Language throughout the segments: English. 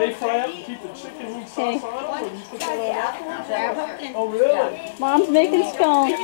they fry up and keep the chicken wing sauce on them, or you put that on Grab Oh, oh really? Mom's making scones.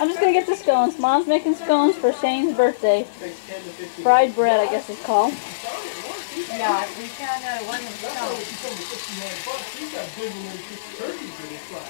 I'm just gonna get the scones. Mom's making scones for Shane's birthday. Fried bread, I guess it's called. Yeah, we found out it wasn't That's stone. why she told me fifty-nine bucks, she's got big one, them turkeys in the fry.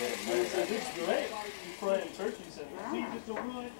I said, it's great, you frying turkeys in it.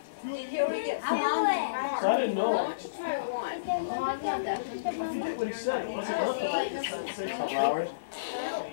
Here we get I want it. So I didn't know. Try one. Oh, I got that. I forget what he said, wasn't nothing like I'd say something. Flowers?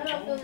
I don't feel it.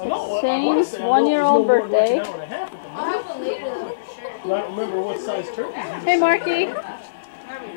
I know, I wanna say I know one-year-old no more than birthday. an hour and a half at the I'll have one later though, for sure. But I don't remember what size turkeys he was Hey, Marky.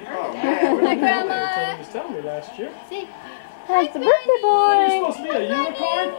Oh, man. Hi, He was telling me last year. Say, That's the birthday You're boy. supposed to be a unicorn?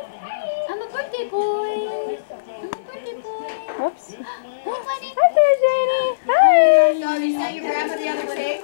I'm a birthday boy. I'm a birthday boy. Whoops. Hi, buddy. Hi there, Janie. Hi. So you sent your grandma the other cake?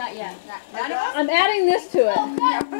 Not yet. None of us? I'm adding this to it.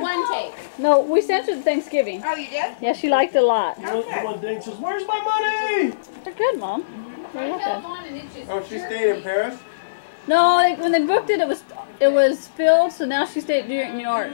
One take. No, we sent her to Thanksgiving. Oh, you did? Yeah, she liked it a lot. The one- one Dane says, where's my money? They're good, Mom. They're not bad. Oh, she stayed in Paris? No, they, when they booked it, it was it was filled. So now she stayed in New York.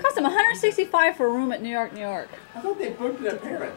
Cost them 165 for a room at New York, New York. I thought they booked it at Paris.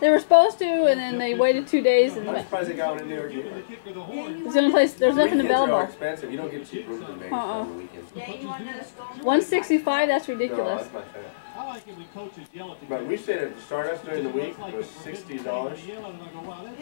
They were supposed to, and then they waited two days, and I'm surprised they got one in New York either. It's the only place. There's nothing Weekends are available. expensive. You don't get cheap rooms in Vegas Uh-uh. on the weekends. Jane, you want another scone? 165. That's ridiculous. No, ridiculous. that's not fair. I like it when coaches yell at the But we stayed at Stardust during the week. It was sixty dollars.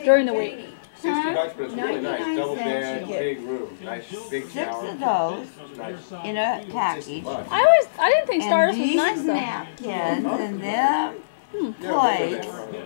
During the week. Sixty bucks, but it's really nice. Double cents bed, big room, nice big Six of those Nice. in a Sixty package. I always I didn't think And Stardust was nice though. napkins and them Yeah, plates there.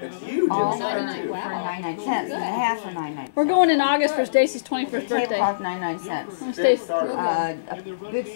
It's huge all inside for too. 99 cents and a half for 99 We're going in August for Stacy's 21st Table birthday. cost 99 cents. I'm Stacy. Uh, I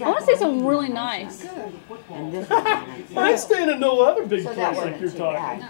want to say something really nice. And this was 99 I ain't staying in no other big So place like you're too talking. bad.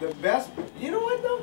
The best, you know what though?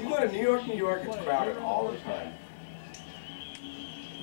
You go to New York, New York, it's crowded all the time.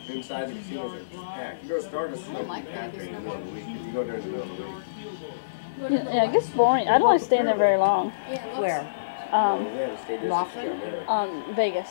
Inside the casinos are packed. You go to Stardust, it's like packed during the middle of the week. If you go during the middle of the week. Yeah, it gets boring. I don't like staying there very long. Where? Um, We had to stay there Laughlin? down there. um, Vegas.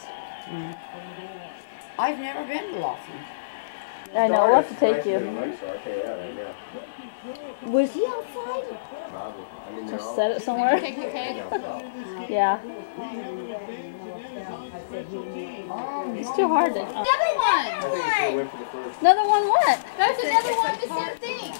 I've never been to Laughlin. I know. We'll have to take you. nicer than Luxor, I'll tell you that right now. Was he outside? Probably. I mean, Just all- set it somewhere. Take the cake. Yeah. It's too hard to. uh, Another one. think they went for the first. another one. What? That's another one. The same thing.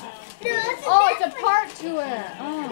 Oh, it's a part to it. Oh,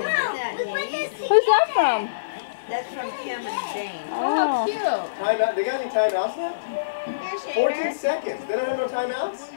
Who's that from? That's from Kim and Jane. how Oh. cute. Timeout. They got any timeouts left? Here, 14 seconds. They don't have no timeouts?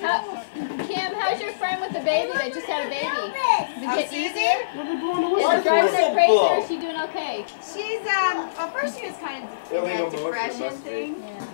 How, Kim, how's your friend with the baby that just had a baby? Did it get easier? What are they blowing the Is whistle it driving for? her crazy or is she doing okay? She's, um, well, first she was kind of in Illegal that depression thing. And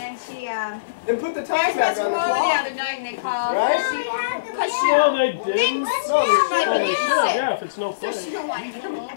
then she, um, Then put the they time were back on the come the other night and they called. Right? She, cause she, No, they didn't. No, they might be they getting should, yeah, if it's no So fun. she don't want to come over.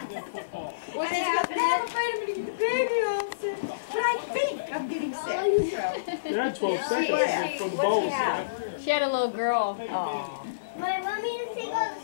What's And happening? I'm afraid I'm gonna get the baby all sick. But I think I'm getting sick, so. They had 12 seconds Yeah. for the What's she have? She had a little girl. Oh.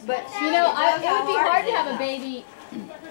But you know, I, it would be hard to have a baby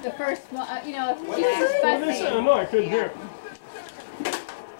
the first one. Uh, you know, if she was What did they say? No, I couldn't hear.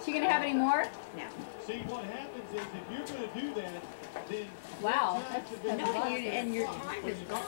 She gonna have any more? No. See, what happens is if you're gonna do that, then Wow, that's, that's No, you, and your time is gone.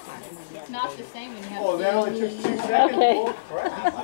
It's not the same when you have. Oh, that only took two seconds? Okay. Oh.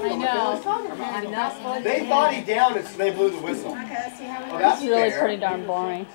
I know. I'm not supposed They thought he down and so they blew the whistle. Okay, let's see how Oh, we that's It's really fair. pretty darn boring.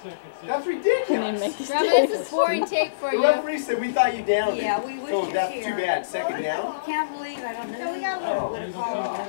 That's Couldn't even ridiculous. make these Grandma, this days. is boring tape for The you. referee said we thought you downed it. Yeah, we wish So you that's here. too bad. Second down? Can't believe I don't know. So we got a little bit of oh,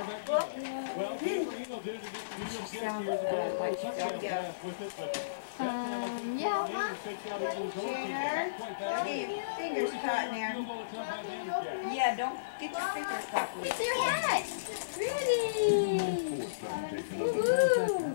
call. Sounds good. Like she does. Um, yeah. Shader, get your fingers caught in there. Yeah, don't get your fingers caught. It's your hat. Pretty. Woohoo.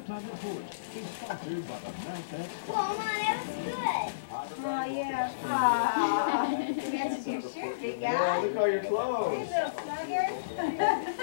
Oh, yeah. Ah, matches your shirt, big Yeah, guy. look at all your clothes. Hey, Little slugger.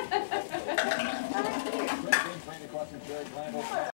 Greg Lambert.